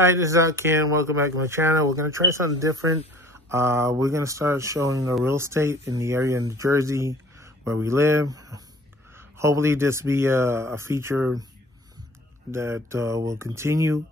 Hi, this is Ken. Welcome back to my channel. We're going to try something different. Uh, we're going to start showing the real estate in the area in New Jersey where we live. Hopefully this be a, a feature that uh, will continue.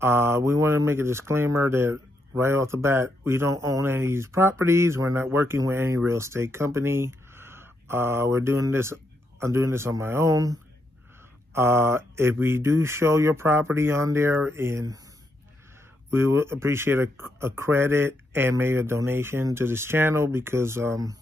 Uh, we want to make a disclaimer that right off the bat, we don't own any of these properties. We're not working with any real estate company. Uh, we're doing this, I'm doing this on my own. Uh, if we do show your property on there and we would appreciate a, a, credit and maybe a donation to this channel because um,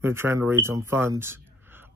we're trying to raise some funds.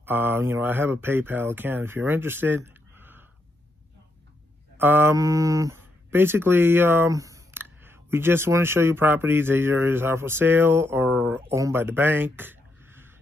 Uh, you know, I have a PayPal account if you're interested. Um, basically, um, we just want to show you properties either is are for sale or owned by the bank.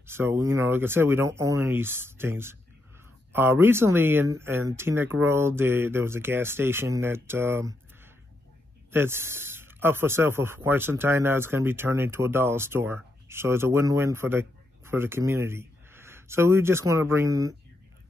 So, you know, like I said, we don't own these things. Uh, recently in, in Teaneck Road, there, there was a gas station that, um, that's up for sale for quite some time now. It's going to be turned into a dollar store. So it's a win-win for the, for the community. So we just want to bring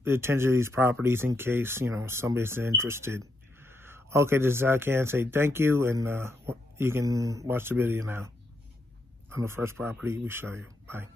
the attention to these properties in case, you know, somebody's interested. Okay, this is how I can say thank you, and uh, you can watch the video now on the first property we show you. Bye.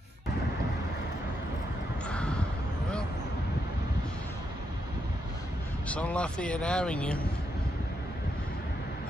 It's on Lafayette Avenue.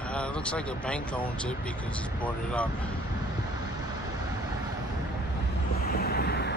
Uh, looks like a bank owns it because it's boarded up.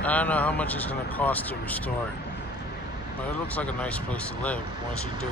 I don't know how much it's going to cost to restore it. But it looks like a nice place to live once you do.